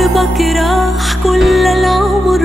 دربك راح كل العمر.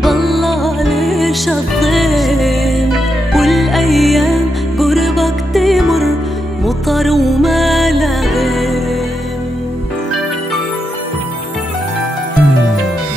ضل عليه شطين والأيام قربك تمر. مطر وما غيم.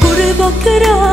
قربك راح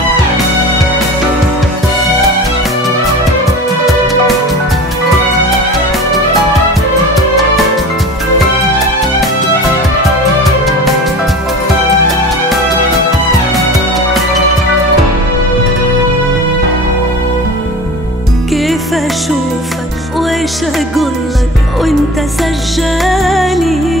انت سجاني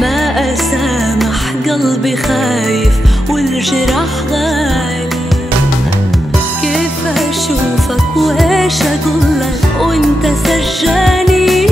ما أسامح قلبي خايف والجراح غالي. كيف أشوفك وإيش أقولك وإنت سجاني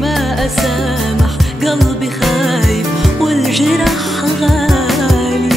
ما أسامح قلبي خايف والجراح غالي.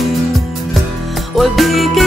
وبيك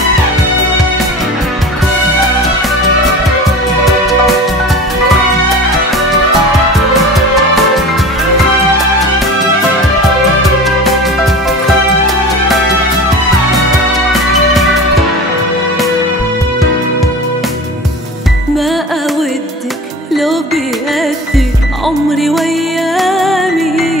أودك لو بيدي عمري وأيامي.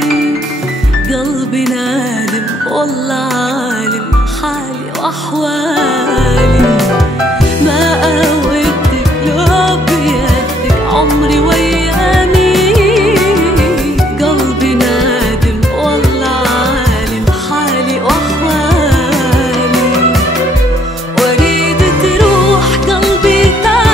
قلبي نادم والله عالم حالي وأحوالي.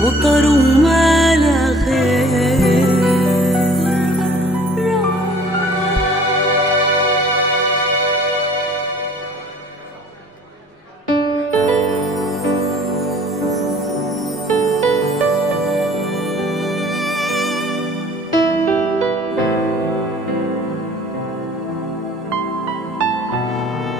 مطر وما